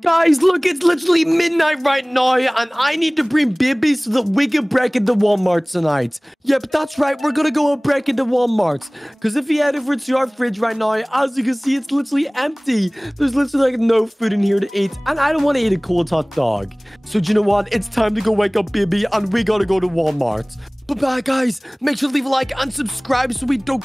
Guys, look, it's literally midnight right now, and I need to bring Bibi so that we can break into Walmart tonight. Yep, that's right. We're gonna go and break into Walmart. Because if we head over to our fridge right now, as you can see, it's literally empty. There's literally like no food in here to eat, and I don't want to eat a cold hot dog. So do you know what? It's time to go wake up baby, and we gotta go to Walmart. Bye-bye, guys. Make sure to leave a like and subscribe so we don't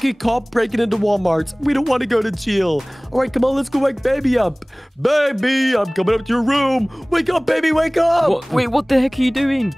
get caught breaking into Walmart. We don't want to go to jail. All right, come on. Let's go wake baby up. Baby, I'm coming up to your room. Wake up, baby. Wake up. What, wait, what the heck are you doing?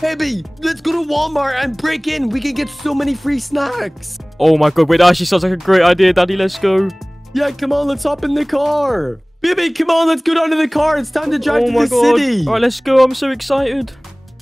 Baby, let's go to Walmart and break in. We can get so many free snacks. Oh my god, wait, that actually sounds like a great idea, Daddy. Let's go. Yeah, come on. Let's hop in the car. Baby, come on. Let's go down to the car. It's time to drive oh to the god. city. All right, let's go. I'm so excited.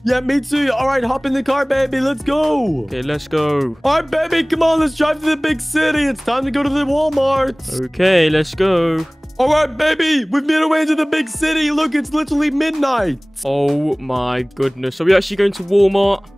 Yeah, me too. All right, hop in the car, baby. Let's go. Okay, let's go. All right, baby, come on. Let's drive to the big city. It's time to go to the Walmart. Okay, let's go. All right, baby, we've made our way into the big city. Look, it's literally midnight. Oh my goodness. Are we actually going to Walmart?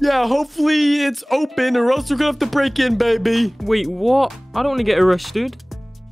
Yeah, hopefully it's open or else we're gonna have to break in, baby. Wait, what? I don't want to get arrested.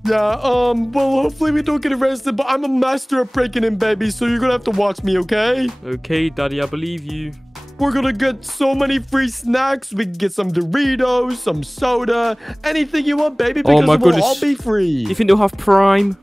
Yeah, um, well, hopefully we don't get arrested, but I'm a master at breaking in, baby, so you're gonna have to watch me, okay? Okay, Daddy, I believe you. We're gonna get so many free snacks. We can get some Doritos, some soda, anything you want, baby, because Oh my goodness. all be free. You think they'll have Prime?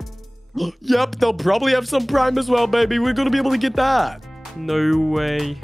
Yep, they'll probably have some Prime as well, baby. We're gonna be able to get that. No way.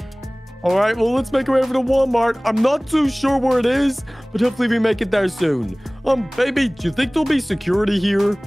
All right, well, let's make our way over to Walmart. I'm not too sure where it is, but hopefully we make it there soon. Um, baby, do you think there'll be security here?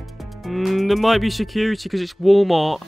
Mm, there might be security because it's Walmart.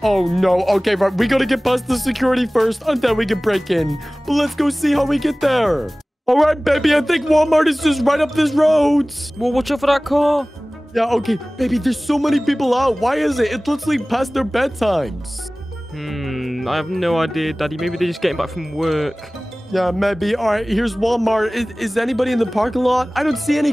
Oh, no. Okay, right. We gotta get past the security first, and then we can break in. But let's go see how we get there. All right, baby, I think Walmart is just right up this road. Well, watch out for that car. Yeah, okay. Baby, there's so many people out. Why is it? It's literally past their bedtimes. Hmm, I have no idea, Daddy. Maybe they're just getting back from work. Yeah, maybe. All right, here's Walmart. Is, is anybody in the parking lot? I don't see any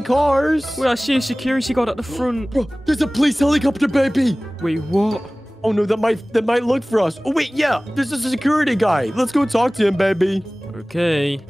cars. Well, I see a security guard at the front. Bro, there's a police helicopter, baby. Wait, what? Oh no, that might that might look for us. Oh wait, yeah, there's a security guy. Let's go talk to him, baby. Okay.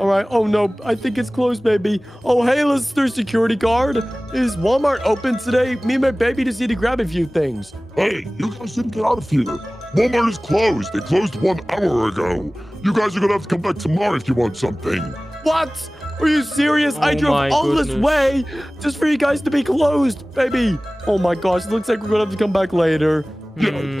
All right. Oh no, I think it's closed, baby. Oh hey, Mr. Security Guard. Is Walmart open today? Me and my baby just need to grab a few things. Hey, you guys should get out of here. Walmart is closed. They closed one hour ago. You guys are gonna have to come back tomorrow if you want something. What? Are you serious? I Oh drove my all this way just for you guys to be closed, baby. Oh my gosh, It looks like we're gonna have to come back later. Yeah, Hmm.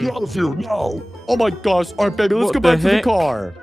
get out of here now. Oh my gosh. All right, baby, let's What go the back to the car.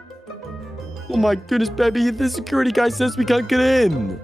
Oh my goodness, baby, the security guy says we can't get in.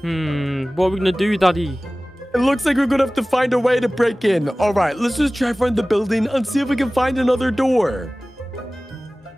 Hmm, what are we gonna do, Daddy? It looks like we're gonna have to find a way to break in. All right, let's just try find the building and see if we can find another door.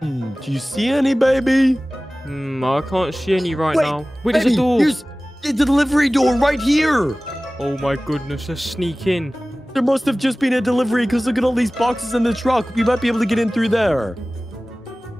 Hmm, do you see any, baby? Hmm, I can't see any right Wait, now. Wait, there's a door. Here's the delivery door right here. Oh my goodness, let's sneak in. There must have just been a delivery because look at all these boxes in the truck. We might be able to get in through there.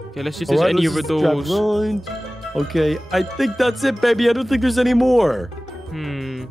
Okay, let's see if there's right, any other doors. Okay, I think that's it, baby. I don't think there's any more. Hmm,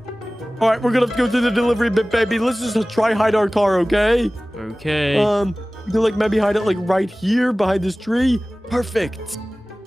All right, we're gonna have to go through the delivery bit, baby. Let's just try hide our car, okay? okay. Um, we can like maybe hide it like right here behind this tree. Perfect.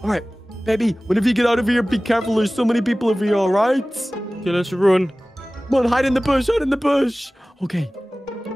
All right, baby. Whenever you get out of here, be careful. There's so many people over here. All right. okay, let's run. Come on, hide in the bush. Hide in the bush. Okay.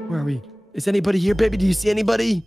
Where are we? Is anybody here, baby? Do you see anybody?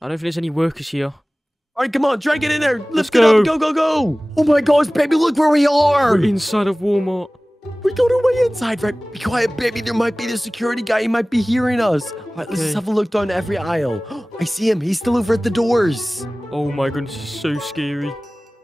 I don't think there's any workers here. All right, come on, try get in there. Let's, Let's get go. up. Go, go, go. Oh my gosh, baby, look where we are. We're inside of Walmart. We got our way inside, right? Be quiet, baby. There might be the security guy. He might be hearing us. All right, let's just have a look down every aisle. I see him. He's still over at the doors. Oh my goodness, this is so scary.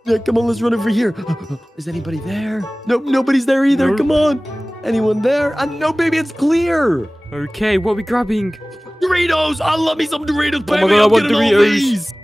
Yeah, come on, let's run over here. Is anybody there? Nope, nobody's there either. Nope. Come on. Anyone there? And no, baby, it's clear. Okay, what are we grabbing? Doritos! I love me some Doritos, Oh my. God, I I'm want getting all Doritos.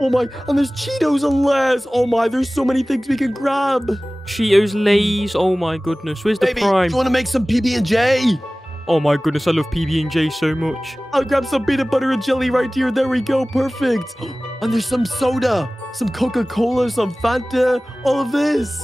Oh my, and there's Cheetos and Lay's. Oh my, there's so many things we can grab. Cheetos, Lays. Oh my goodness, where's the Baby, prime? you want to make some PB&J? Oh my goodness, I love PB and J so much. I'll grab some peanut butter and jelly right here. There we go. Perfect. And there's some soda, some Coca-Cola, some Fanta, all of this.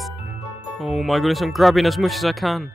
Oh my goodness, I'm grabbing as much as I can.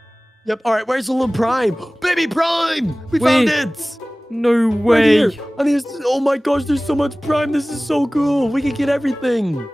Yep. All right. Where's the little Prime? Baby Prime. We Wait. found it. No way. Right here. And here's, oh my gosh, there's so much Prime. This is so cool. We can get everything.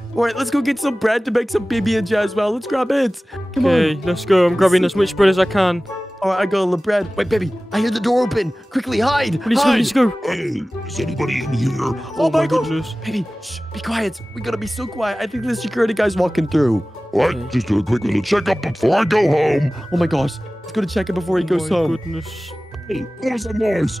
All right, let's go get some bread to make some PB and J as well. Let's grab it. Come Okay, on. let's go. I'm grabbing as much bread as I can. All right, I got all the bread. Wait, baby, I hear the door open. Quickly, hide. Let's go, hide. let's go. Hey, is anybody in here? Oh, oh, my, my God. goodness. Baby, shh, be quiet. We gotta be so quiet. I think the security guy's walking through. What? Just do a quick little checkup before I go home. Oh my gosh. Let's go to check it before he oh goes my home. goodness. Hey, what was that noise?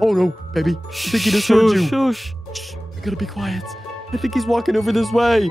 Oh no, baby. I think he just heard you. Shush. Shh, we gotta be quiet. I think he's walking over this way.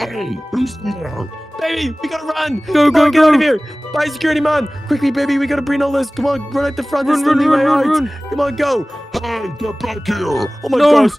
Hey, who's there? Baby, we gotta run. Go, Come go, on, get out of here. Bye, security man. Quickly, baby, we gotta bring all this. Come on, run at the front. Run, It's run, run, run, run. Come on, go. Hey, get back here. Oh my No. gosh.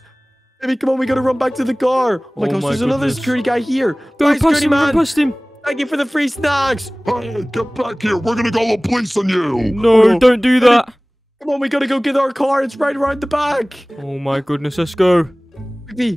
Baby, come on, we gotta run back to the car. Oh my Oh gosh, my there's another security guy here. Go Bye, security him, go man. past him. Thank you for the free snacks. Hey, get back here. We're gonna call the police on you. No, no. don't do that. Come on, we gotta go get our car. It's right around the back. Oh my goodness, let's go.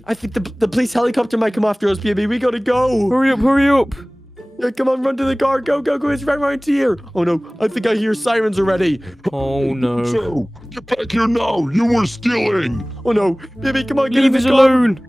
I think the, the police helicopter might come after us, baby. We gotta go. Hurry up, hurry up. Yeah, come on, run to the car. Go, go, go. It's right around here. Oh no, I think I hear sirens already. Oh no. So, get back here now. You were stealing. Oh no, baby, come on, get in Leave the us car. alone.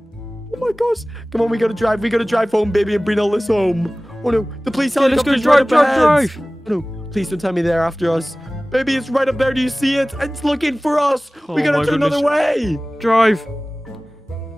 Oh my gosh. Come on, we gotta drive. We gotta drive home, baby, and bring all this home. Oh no, the police Yeah, let's go drive, right drive, drive. Oh no, please don't tell me they're after us. Baby, it's right up there. Do you see it? It's looking for us. we Oh gotta turn goodness. another way. Drive.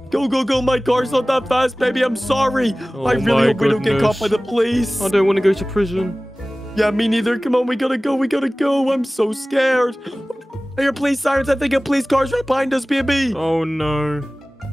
Go, go, go. My car's not that fast, baby. I'm sorry. Oh I really hope we don't get caught by the police. I don't want to go to prison. Yeah, me neither. Come on, we gotta go. We gotta go. I'm so scared. I hear police sirens. I think a police car's right behind us, baby. Oh no.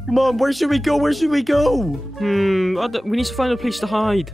Come on, where should we go? Where should we go? Hmm. We need to find a place to hide.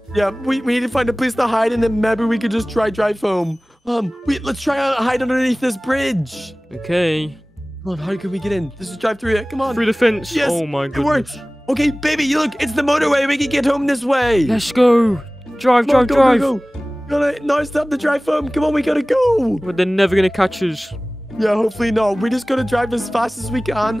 Yeah, we, we need to find a place to hide and then maybe we could just try drive home. Um, wait, let's try to hide underneath this bridge. Okay. Come on, how can we get in? This is drive through it. Come on. Through the fence. Yes, oh my it goodness. worked. Okay, baby, look, it's the motorway. We can get home this way. Let's go. Drive, Come on, drive, go, drive. go, go. Gotta, now it's time to drive home. Come on, we gotta go. But they're never gonna catch us. Yeah, hopefully not. We're just gotta drive as fast as we can, and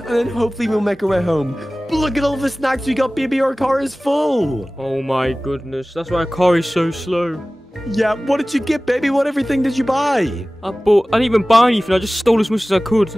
then hopefully we'll make our way home. But look at all the snacks we got, baby. Our car is full. Oh my goodness. That's why our car is so slow. Yeah, what did you get, baby? What everything did you buy? I bought. I didn't even buy anything. I just stole as much as I could.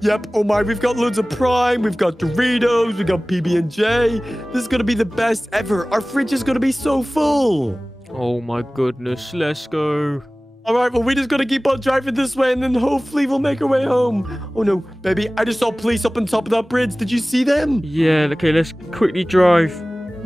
Yep, oh my, we've got loads of Prime, we've got Doritos, we've got PB&J. This is gonna be the best ever. Our fridge is gonna be so full. Oh my goodness. Let's go. All right, well, we just gotta keep on driving this way, and then hopefully we'll make our way home. Oh no, baby, I just saw police up on top of that bridge. Did you see them? Yeah. Okay. Let's quickly drive.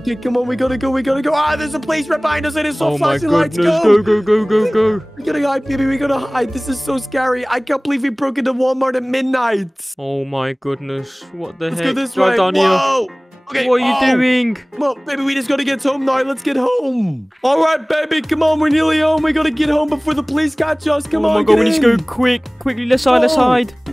Okay, come on, we gotta go, we gotta go. Ah, there's a place right behind us, and it's so oh my flashing lights. goodness. Go. Go, go, go, go, go. We gotta hide, baby, we gotta hide. This is so scary. I can't believe we broke into Walmart at midnight. Oh my goodness. What the Let's heck? go this drive way. down here. Okay, What are you oh. doing? On, baby, we just gotta get home now. Let's get home. All right, baby, come on. We're nearly home. We gotta get home before the police catch us. Come oh on, my god, we need to go quick. Quickly, let's hide, let's Oh, hide. I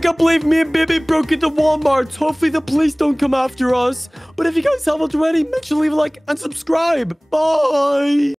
can't believe me and baby broke into Walmart. Hopefully the police don't come after us. But if you guys haven't already, make sure to leave a like and subscribe. Bye.